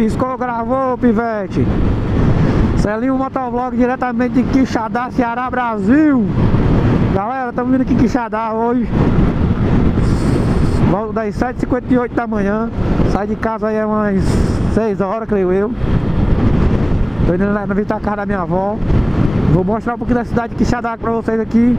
Piscou, gravou, pivete. Celinho Motovlog diretamente de Quixadá, Ceará, Brasil. Galera, estamos vindo aqui em Quixadá hoje. Logo das 7h58 da manhã. Sai de casa aí é umas 6 horas, creio eu. Tô indo na visitar casa da minha avó. Vou mostrar um pouquinho da cidade de Quixadá pra vocês aqui.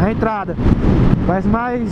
A entrada. Parece mais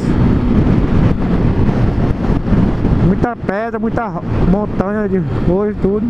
pedra, muita montanha de coisa e tudo.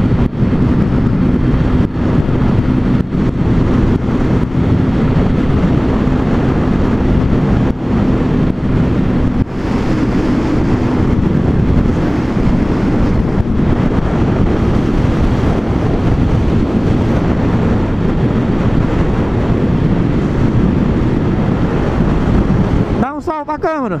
Um salve pra câmera.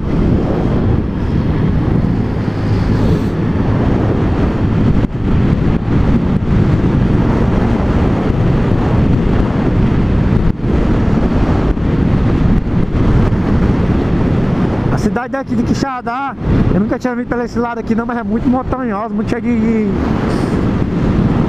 A cidade daqui de Quixadá, eu nunca tinha vindo pelo esse lado aqui não, mas é muito montanhosa, muito cheio de... de-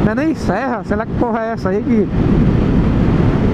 Não é nem serra, sei lá que porra é essa aí que...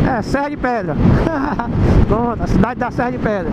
É, Serra de Pedra. Pronto, a cidade da Serra de Pedra.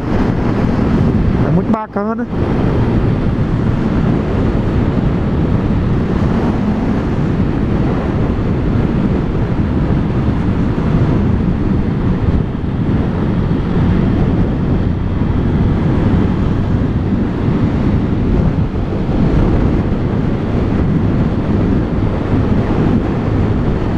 É muito bacana.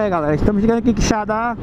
É, galera, estamos chegando aqui em Quixadá.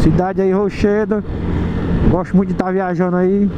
Cidade aí, Rochedo. Gosto muito de estar viajando aí.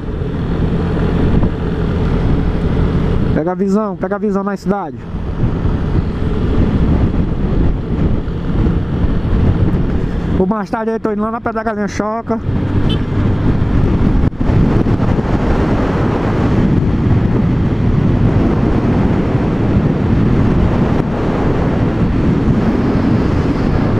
Pega a visão, pega a visão na cidade. Por mais tarde aí, tô indo lá na Pedra da Galinha Choca.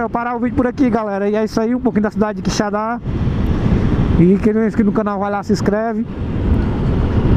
Eu parar o vídeo por aqui, galera. E é isso aí, um pouquinho da cidade de Quixadá. E quem não é inscrito no canal, vai lá, se inscreve.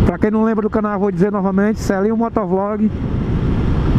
Pra quem não lembra do canal, vou dizer novamente, Celinho Motovlog.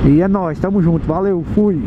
E é nóis, tamo junto. Valeu, fui.